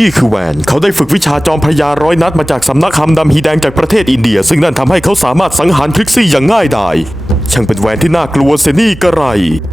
นี่คือแวน เขาได้ฝึกวิชาจอมพระยาร้อยนัดมาจากสำนักคำดำฮีแดงจากประเทศอินเดีย ซึ่งนั่นทำให้เขาสามารถสังหารคลิกซี่อย่างง่ายดายช่างเป็นแวนที่น่ากลัวเซนี่กระไร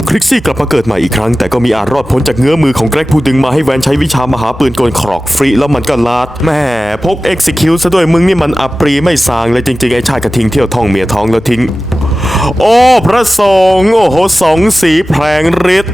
คลิกซี่กลับมาเกิดใหม่อีกครั้ง แต่ก็มีอาจรอดพ้นจากเงื้อมือของแกรกผู้ดึงมาให้แวนใช้วิชามหาปืนกลครอกฟรีแล้วมันก็ลาดแม่พกเอ็กซิคิวซะด้วยมึงนี่มันอัปรีไม่สางเลยจริงๆ ไอ้ชาติกระทิงเที่ยวท่องเมียท้องแล้วทิ้ง โอ้ พระสงฆ์โอ้โหสองสีแพรงฤทธิ์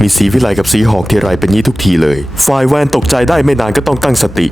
มีสีวิไลกับสีหอกทีไรเป็นนี้ทุกทีเลยฝ่ายแวนตกใจได้ไม่นานก็ต้องตั้งสติ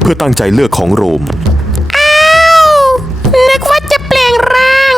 เพื่อตั้งใจเลือกของโรมนึกว่าจะเปลี่ยนร่าง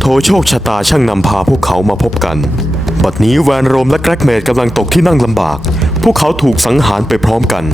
โทโชคชะตาช่างนำพาพวกเขามาพบกัน บัดนี้แวนโรมและแกรกเมดกำลังตกที่นั่งลำบาก พวกเขาถูกสังหารไปพร้อมกัน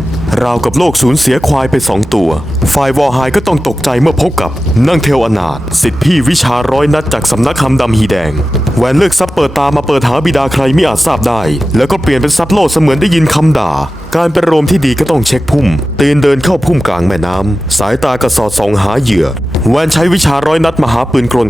ราวกับโลกสูญเสียควายไปสองตัว ฝ่ายวอร์ไฮก็ต้องตกใจเมื่อพบกับนั่งเทวอนาถสิทธิพี่วิชาร้อยนัดจากสำนักคำดำฮีแดง แวนเลือกซับเปิดตามาเปิดหาบิดาใครไม่อาจทราบได้ แล้วก็เปลี่ยนเป็นซับโลดเสมือนได้ยินคำด่า การเป็นโรมที่ดีก็ต้องเช็คพุ่มตีนเดินเข้าพุ่มกลางแม่น้ำสายตากระสอดส่องหาเหยื่อ แวนใช้วิชาร้อยนัดมาหาปืนกล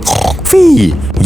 ฟี่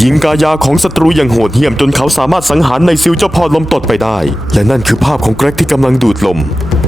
ยิงกายาของศัตรูอย่างโหดเหี้ยมจนเขาสามารถสังหารในซิลเจ้าพ่อลมตดไปได้ และนั่นคือภาพของแกรกที่กำลังดูดลม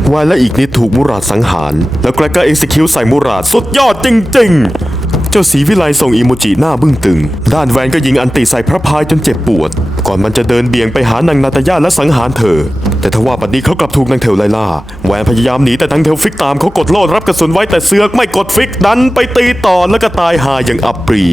แวนและอีกนิดถูกมุราดสังหาร แล้วแกรกก็เอ็กซิคิวใส่มุราดสุดยอดจริง ๆ เจ้าสีวิไลส่งอีโมจิหน้าบึ้งตึง ด้านแวนก็ยิงอันติใส่พระพายจนเจ็บปวด ก่อนมันจะเดินเบี่ยงไปหานางนาตาย่าและสังหารเธอ แต่ทว่าบัดนี้เขากลับถูกนางเทวไลล่า แวนพยายามหนีแต่นางเทวฟิกตามเขากดโล่รับกระสุนไว้แต่เสือกไม่กดฟิกดันไปตีต่อแล้วก็ตายหาอย่างอับปรี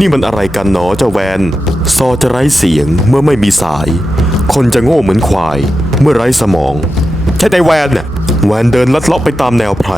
นี่มันอะไรกันหนอเจ้าแวน ซอจะไร้เสียงเมื่อไม่มีสาย คนจะโง่เหมือนควาย เมื่อไร้สมอง ใช่แต่แวนน่ะแวนเดินลัดเลาะไปตามแนวไพร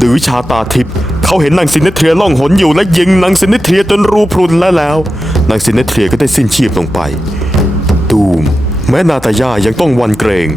ด้วยวิชาตาทิพย์ เขาเห็นนางซินเนเทียล่องหนอยู่และยิงนางซินเนเทียจนรูพรุนแล้วแล้วนางซินเนเทียก็ได้สิ้นชีพลงไปตูมแม้นาตาย่ายังต้องวันเกรง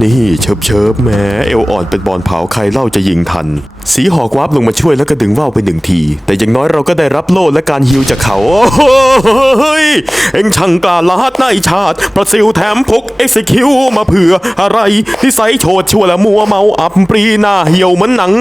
นี่เชิบเชิบแม้เอวอ่อนเป็นบอลเผาใครเล่าจะยิงทัน สีหอกวาบลงมาช่วยแล้วก็ดึงว่าวไปหนึ่งที แต่อย่างน้อยเราก็ได้รับโล่และการฮิวจากเขา โอ้โหยเอ็งช่างกล้าลาดในชาติ ประสิวแถมพกเอ็กซิคิวมาเผื่ออะไรที่ใส่โชดชั่วและมัวเมาอับปรีหน้าเหี่ยวเหมือนหนัง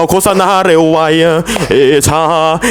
เขาโฆษณาเร็วไวเอชา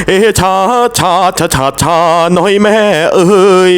เอชา ชาชาชาชาหน่อยแม่เอ้ย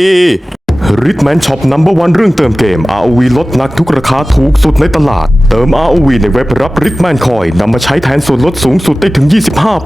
ริทแมนช็อปนัมเบอร์วันเรื่องเติมเกม ROV ลดหนักทุกราคาถูกสุดในตลาด เติม ROV ในเว็บรับริทแมนคอยนำมาใช้แทนส่วนลดสูงสุดได้ถึง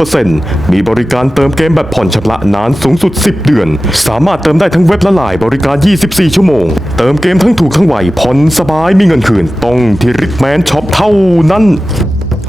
25%มีบริการเติมเกมแบบผ่อนชำระนานสูงสุด 10 เดือน สามารถเติมได้ทั้งเว็บและไลน์บริการ 24 ชั่วโมง เติมเกมทั้งถูกทั้งไวผ่อนสบายมีเงินคืน ต้องที่ริทแมนช็อปเท่านั้น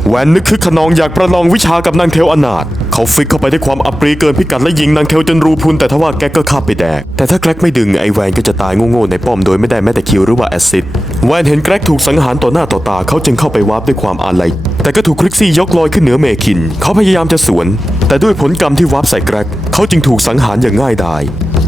แวนนึกคึกขนองอยากประลองวิชากับนางเทวอนาถเขาฟิกเข้าไปด้วยความอับปรีเกินพิกัดและยิงนางเทวจนรูพุนแต่ทว่าแกก็ข้าไปแดก แต่ถ้าแกรกไม่ดึงไอแวนก็จะตายโง่ๆในป้อมโดยไม่ได้แม้แต่คิวหรือว่าแอซิดแวนเห็นแกรกถูกสังหารต่อหน้าต่อตาเขาจึงเข้าไปวาร์ปด้วยความอาลัยแต่ก็ถูกคริกซี่ยกลอยขึ้นเหนือเมคิน เขาพยายามจะสวน แต่ด้วยผลกรรมที่วาร์ปใส่แกรกเขาจึงถูกสังหารอย่างง่ายดาย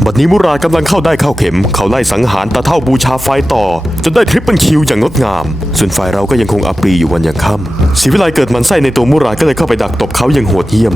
บัดนี้มุรากำลังเข้าได้เข้าเข็ม เขาไล่สังหารตาเท่าบูชาไฟต่อ จนได้ทริปเปิลคิวอย่างงดงาม ส่วนฝ่ายเราก็ยังคงอัปรีอยู่วันยังค่ำศิวิไลเกิดมันไส้ในตัวมุราก็เลยเข้าไปดักตบเขาอย่างโหดเหี้ยม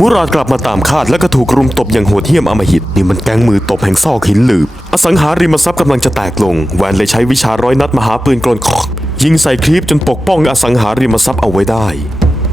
มุรากลับมาตามคาดแล้วก็ถูกรุมตบอย่างโหดเหี้ยมอมหิตนี่มันแก๊งมือตบแห่งซอกหินหลืบ อสังหาริมทรัพย์กำลังจะแตกลงแวนเลยใช้วิชาร้อยนัดมหาปืนกลยิงใส่คลีปจนปกป้องอสังหาริมทรัพย์เอาไว้ได้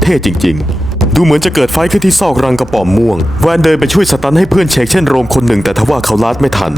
เท่จริง ๆ ดูเหมือนจะเกิดไฟขึ้นที่ซอกรังกระป๋อมม่วง แวนเดินไปช่วยสตันให้เพื่อนเชกเช่นโรมคนหนึ่งแต่ทว่าเขาลาดไม่ทัน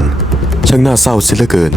ช่างน่าเศร้าเสิเหลือเกิน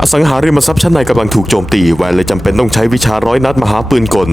อสังหาริมทรัพย์ชั้นในกำลังถูกโจมตี แวนเลยจำเป็นต้องใช้วิชาร้อยนัดมหาปืนกล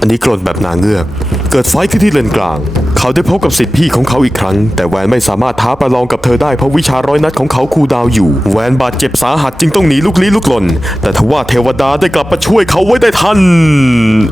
อันนี้กลนแบบนางเงือก เกิดไฟขึ้นที่เลนกลาง เขาได้พบกับสิทธิพี่ของเขาอีกครั้ง แต่แวนไม่สามารถท้าประลองกับเธอได้เพราะวิชาร้อยนัดของเขาคูดาวอยู่ แวนบาดเจ็บสาหัสจึงต้องหนีลุกลี้ลุกลน แต่ทว่าเทวดาได้กลับมาช่วยเขาไว้ได้ทัน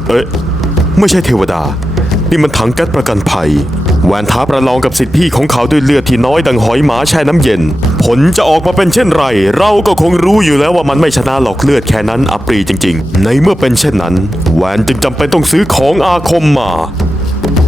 เอ๊ะไม่ใช่เทวดา นี่มันถังก๊สประกันภัย แวนท้าประลองกับสิทธิพี่ของเขาด้วยเลือดที่น้อยดังหอยหมาแช่น้ำเย็น ผลจะออกมาเป็นเช่นไร เราก็คงรู้อยู่แล้วว่ามันไม่ชนะหรอกเลือดแค่นั้นอัปรีจริง ๆ ในเมื่อเป็นเช่นนั้น แวนจึงจำเป็นต้องซื้อของอาคมมา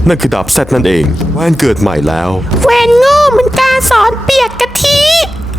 นั่นคือดาบแซดนั่นเองแวนเกิดใหม่แล้ว แวนโง่เหมือนกาสอนเปียกกะทิ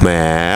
แหม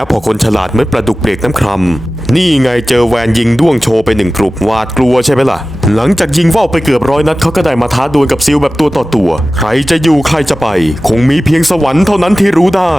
พอคนฉลาดเหมือนปลาดุกเบรกน้ำครำนี่ไงเจอแวนยิงด้วงโชว์ไปหนึ่งกลุ่มหวาดกลัวใช่ไหมล่ะ หลังจากยิงว่าวไปเกือบร้อยนัดเขาก็ได้มาท้าดวลกับซิลแบบตัวต่อตัว ใครจะอยู่ใครจะไป คงมีเพียงสวรรค์เท่านั้นที่รู้ได้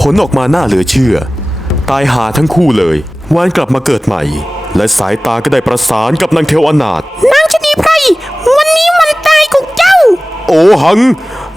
ผลออกมาน่าเหลือเชื่อ ตายหาทั้งคู่เลยแวนกลับมาเกิดใหม่ และสายตาก็ได้ประสานกับนางเทวอนาถนางชนีไพรวันนี้วันตายข องเจ้าโอหัง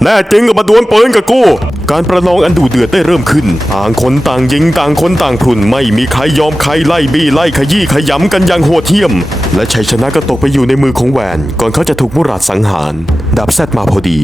แน่จริงก็มาดวลปืนกับกู การประลองอันดูเดือดได้เริ่มขึ้น ต่างคนต่างยิงต่างคนต่างพรุนไม่มีใครยอมใครไล่บี้ไล่ขยี้ขยำกันอย่างโหดเหี้ยม และชัยชนะก็ตกไปอยู่ในมือของแวน ก่อนเขาจะถูกมุราดสังหารดาบแซดมาพอดี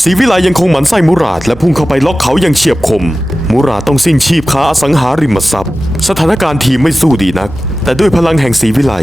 ศรีวิไลยังคงหมันไส้มุราดและพุ่งเข้าไปล็อกเขาอย่างเฉียบคม มุราดต้องสิ้นชีพคาอสังหาริมทรัพย์ สถานการณ์ทีมไม่สู้ดีนัก แต่ด้วยพลังแห่งศรีวิไล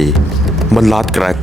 มันลาดแกรก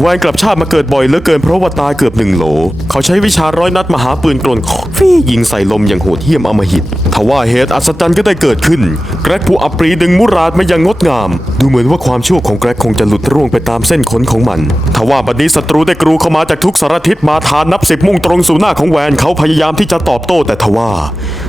แวนกลับชาติมาเกิดบ่อยเหลือเกินเพราะว่าตายเกือบหนึ่งโหล เขาใช้วิชาร้อยนัดมาหาปืนกลนฟี่ยิงใส่ลมอย่างโหดเหี้ยมอมหิตทว่าเหตุอัศจรรย์ก็ได้เกิดขึ้น แกรกผู้อัปรีดึงมุราดมาอย่างงดงาม ดูเหมือนว่าความชั่วของแกรกคงจะหลุดร่วงไปตามเส้นขนของมัน ทว่าบัดนี้ศัตรูได้กรูเข้ามาจากทุกสารทิศมาทานนับสิบมุ่งตรงสู่หน้าของแวนเขาพยายามที่จะตอบโต้แต่ทว่า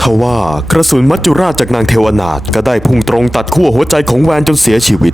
ทว่ากระสุนมัจจุราชจากนางเทวนาถก็ได้พุ่งตรงตัดขั้วหัวใจของแวนจนเสียชีวิต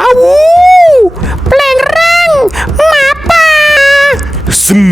อ้าววูแปลงร่างหมาป่า ซึม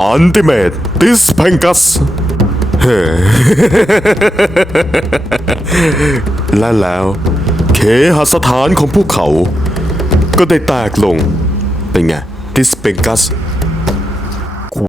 อันติเมตติสเพนกัสและแล้ว เคหสถานของพวกเขา ก็ได้แตกลง เป็นไงดิสเปงกัส